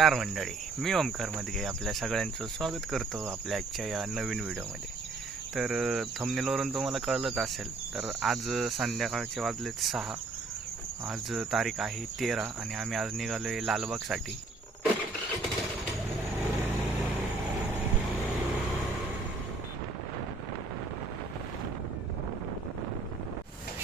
नमस्कार मंडळी. मी ओमकार मदगे आपल्या सगळ्यांचं स्वागत करतो आपल्या आजच्या या नवीन व्हिडिओमध्ये. तर थंबनेलवरून तुम्हाला कळलंच असेल तर आज संध्याकाळचे वाजलेत सहा. आज तारीख आहे तेरा आणि आम्ही आज निघालो आहे लालबागसाठी.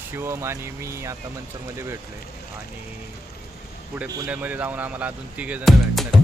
शिवम आणि मी आता मंचरमध्ये भेटलोय आणि पुढे पुण्यामध्ये जाऊन आम्हाला अजून तिघे जण भेटणार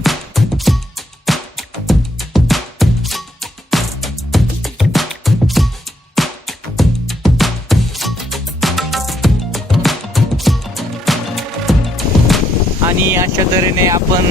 आणि अशा तऱ्हेने आपण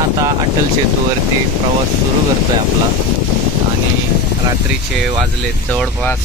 आता अटल सेतूवरती प्रवास सुरू करतोय आपला. आणि रात्रीचे वाजले जवळपास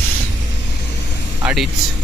अडीच.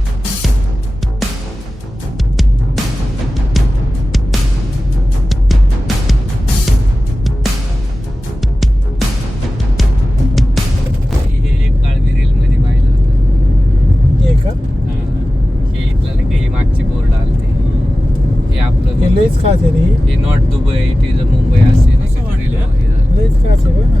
लयच खास आहे रे. हे not Dubai it is Mumbai असे नाही असं का वाटलं? लयच खास आहे बघ ना.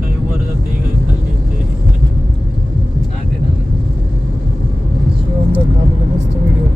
काही वर जाते काही खाली येते. हा, ते ना. शिवम बघ आपला मस्त व्हिडिओ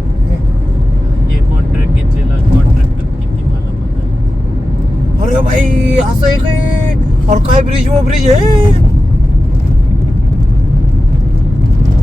हे कॉन्ट्रॅक्ट घेतलेला कॉन्ट्रॅक्टर किती मला म्हणाल अरे भाई असं आहे काय? अरे काय ब्रिज व ब्रिज आहे?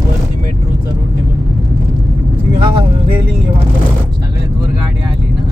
वरती मेट्रोचा रूट आहे बघ. ती हा रेलिंग आहे वाटतं सगळ्यात वर गाडी आली ना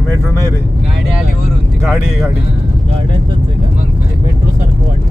नाही मेट्रो नाही रे. गाडी आली वरून ती गाडी गाडी. हा, गाड्यांचंच आहे का? मग काय? मेट्रो सारखं वाटतं.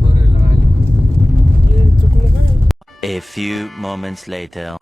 Four wheeler आली. काय A few moments later.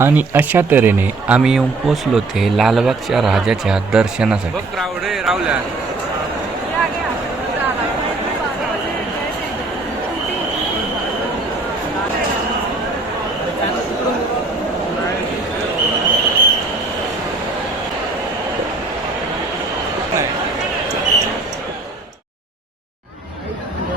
आणि अशा तऱ्हेने आम्ही येऊन पोचलो ते लालबागच्या राजाच्या दर्शनासाठी.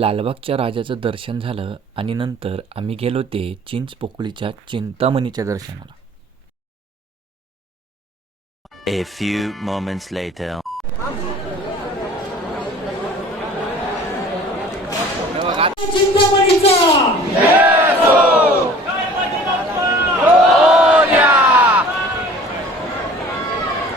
लालबागच्या राजाचं दर्शन झालं आणि नंतर आम्ही गेलो ते चिंचपोकळीच्या चिंतामणीच्या दर्शनाला A few moments later.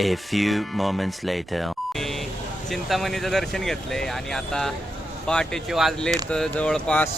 A few moments later. चिंतामणीचं दर्शन घेतलंय आणि आता पहाटेचे वाजलेत जवळपास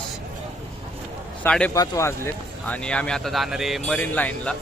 साडेपाच वाजलेत आणि आम्ही आता जाणार आहे मरीन लाईनला.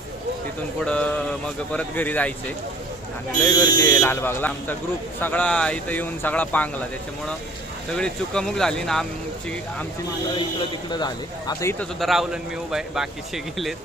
तिथून पुढं मग परत घरी जायचे आणि लय गर्दी आहे लालबागला. आमचा ग्रुप सगळा इथं येऊन सगळा पांगला. त्याच्यामुळं सगळी चुकामुक झाली ना आमची आमची मित्र इकडं तिकडं झाले. आता इथं सुद्धा राहुल आणि मी उभा आहे बाकीचे गेलेत.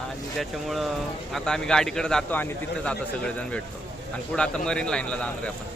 आणि त्याच्यामुळं आता आम्ही गाडीकडे जातो आणि तिथंच आता सगळेजण भेटतो. आणि पुढं आता मरीन लाईनला जाणार आहे आपण.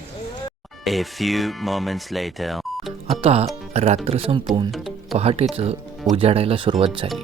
A few moments later. आता रात्र संपून पहाटेचं उजाडायला सुरुवात झाली.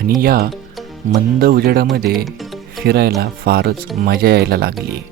आणि या मंद उजेडामध्ये फिरायला फारच मजा यायला लागली.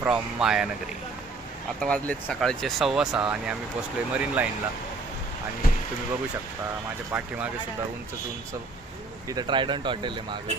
फ्रॉम मायानगरी. आता वाजलेत सकाळचे सव्वा सहा आणि आम्ही पोचलोय मरीन लाईनला आणि तुम्ही बघू शकता माझ्या पाठीमागे सुद्धा उंचच उंच तिथं ट्रायडंट हॉटेल आहे मागे.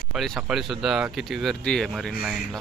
सकाळी सकाळी सुद्धा किती गर्दी आहे मरीन लाईनला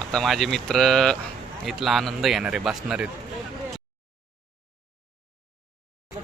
आता माझे मित्र इथला आनंद घेणार आहे बसणार आहेत.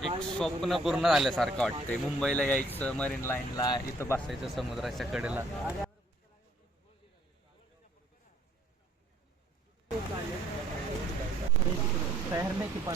एक स्वप्न पूर्ण झाल्यासारखं वाटतंय. मुंबईला यायचं मरीन लाईनला इथं बसायचं समुद्राच्या कडेला.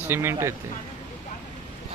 सिमेंट येते.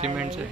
सिमेंटचं.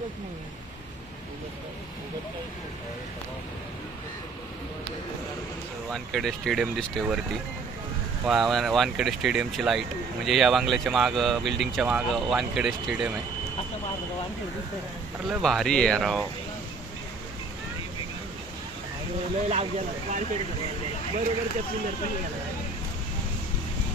वानखेडे स्टेडियम दिसते वरती. वा वानखेडे स्टेडियमची लाइट. म्हणजे या बांगल्याच्या माग बिल्डिंगच्या माग वानखेडे स्टेडियम आहे. अरे भारी आहे राव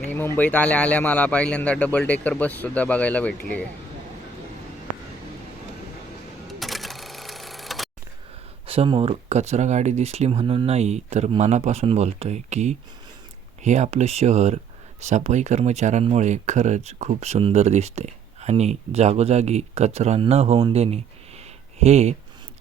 आणि मुंबईत आल्या आल्या मला पहिल्यांदा डबल डेकर बस सुद्धा बघायला भेटली आहे. समोर कचरा गाडी दिसली म्हणून नाही तर मनापासून बोलतोय की हे आपलं शहर सफाई कर्मचाऱ्यांमुळे खरंच खूप सुंदर दिसते. आणि जागोजागी कचरा न होऊन देणे हे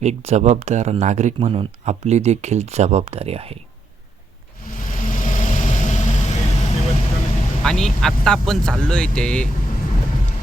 एक जबाबदार नागरिक म्हणून आपली देखील जबाबदारी आहे. आणि आत्ता आपण चाललोय ते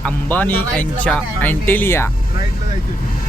अंबानी यांच्या अँटेलिया.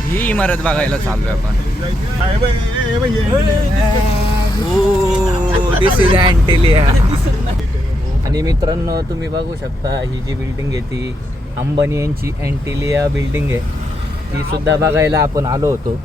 ही इमारत बघायला चाललोय आपण. ओ दिस इज अँटेलिया आणि मित्रांनो तुम्ही बघू शकता ही जी बिल्डिंग आहे ती अंबानी यांची अँटेलिया बिल्डिंग आहे. ती सुद्धा बघायला आपण आलो होतो.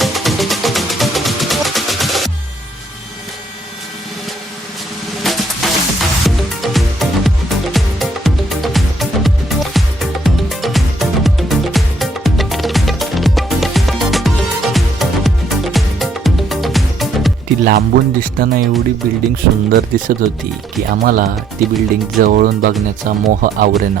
लांबून दिसताना एवढी बिल्डिंग सुंदर दिसत होती की आम्हाला ती बिल्डिंग जवळून बघण्याचा मोह आवरेना.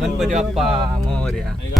गणपती बाप्पा मोर्या.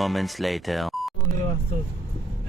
Moments later.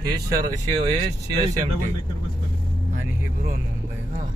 हे शर शिव हे शिव पण. आणि हे बृहन मुंबई का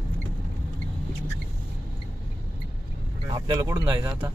आपल्याला कुठून जायचं आता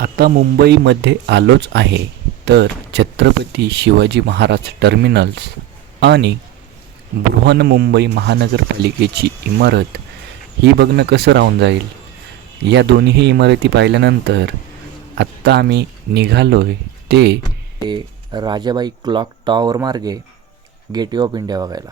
आता मुंबईमध्ये आलोच आहे तर छत्रपती शिवाजी महाराज टर्मिनल्स आणि बृहन्मुंबई महानगरपालिकेची इमारत ही बघणं कसं राहून जाईल या दोन्ही इमारती पाहिल्यानंतर आत्ता आम्ही निघालोय ते ते राजाबाई क्लॉक टॉवर मार्गे गेटवे ऑफ इंडिया बघायला.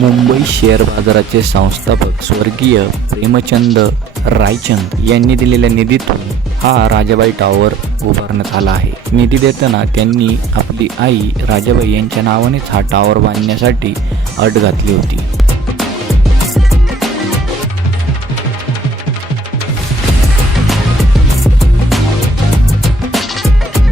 मुंबई शेअर बाजाराचे संस्थापक स्वर्गीय प्रेमचंद रायचंद यांनी दिलेल्या निधीतून हा राजाबाई टॉवर उभारण्यात आला आहे. निधी देताना त्यांनी आपली आई राजाबाई यांच्या नावानेच हा टॉवर बांधण्यासाठी अट घातली होती.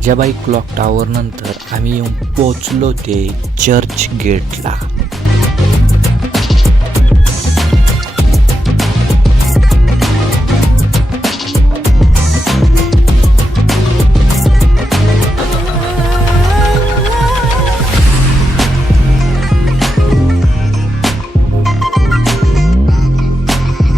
राजाबाई क्लॉक टॉवर नंतर आम्ही येऊन पोचलो ते चर्च गेटला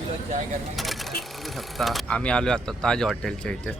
बघू शकता आम्ही आलो आता ताज हॉटेलच्या इथे.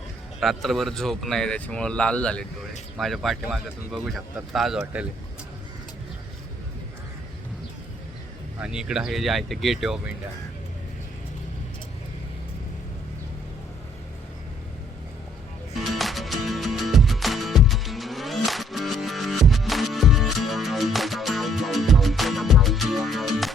रात्रभर झोप नाही त्याच्यामुळं लाल झाले डोळे. माझ्या पाठीमागे तुम्ही बघू शकता ताज हॉटेल आहे. आणि इकडं हे जे आहे ते gate of India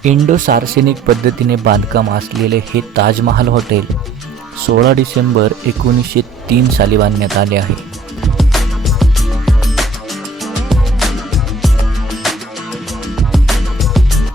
Indo Saracenic पद्धतीने बांधकाम असलेले हे ताजमहाल हॉटेल सोळा डिसेंबर एकोणीसशे तीन साली बांधण्यात आले आहे.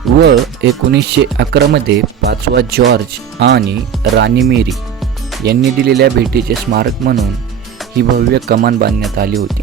व एकोणीसशे अकरामध्ये पाचवा जॉर्ज आणि राणी मेरी यांनी दिलेल्या भेटीचे स्मारक म्हणून ही भव्य कमान बांधण्यात आली होती.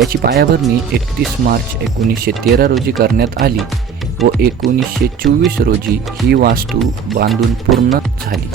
याची पायाभरणी एकतीस मार्च एकोणीसशे तेरा रोजी करण्यात आली. व एकोणीसशे चोवीस रोजी ही वास्तू बांधून पूर्ण झाली.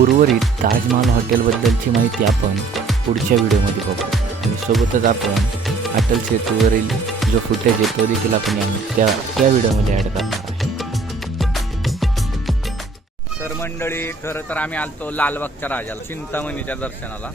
उर्वरित ताजमहाल हॉटेलबद्दल माहिती आपण पुढच्या व्हिडिओमध्ये बघू. आणि सोबतच आपण अटल सेतूवरील जो फुटेज आहे तो देखील आपण या त्या त्या व्हिडिओमध्ये ॲड करणार तर मंडळी खरं तर आम्ही आलतो लालबागच्या राजाला चिंतामणीच्या दर्शनाला.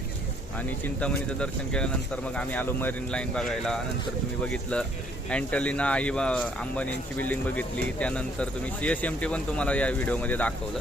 आणि चिंतामणीचं दर्शन केल्यानंतर मग आम्ही आलो मरीन लाईन बघायला. नंतर तुम्ही बघितलं अँटलिना आई अंबानी यांची बिल्डिंग बघितली. त्यानंतर तुम्ही सी एस एम टी पण तुम्हाला या व्हिडिओमध्ये दाखवलं.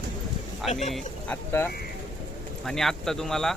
आणि आत्ता आणि आत्ता तुम्हाला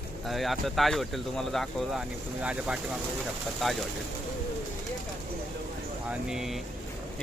आता ताज हॉटेल तुम्हाला दाखवलं आणि तुम्ही माझ्या पाठीमागं बघू शकता ताज हॉटेल. आणि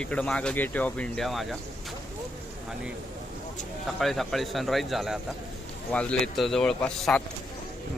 इकडं मागं गेटवे ऑफ इंडिया माझ्या. आणि सकाळी सकाळी सनराईज झाला आता. वाजले तर जवळपास सात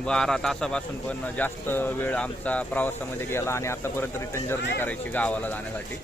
बारा तासापासून पण जास्त वेळ आमचा प्रवासामध्ये गेला आणि आतापर्यंत रिटर्न जर्नी करायची गावाला जाण्यासाठी.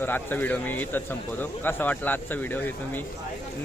तर आजचा व्हिडिओ मी इथंच संपवतो. कसा वाटला आजचा व्हिडिओ हे तुम्ही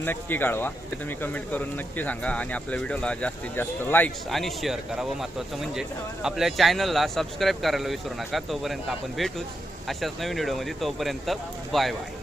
नक्की गाळवा ते तुम्ही कमेंट करून नक्की सांगा आणि आपल्या व्हिडिओला जास्तीत जास्त लाईक्स आणि शेअर करा. व महत्त्वाचं म्हणजे आपल्या चॅनलला सबस्क्राईब करायला विसरू नका. तोपर्यंत आपण भेटूच. अशाच नवीन व्हिडिओमध्ये तोपर्यंत बाय बाय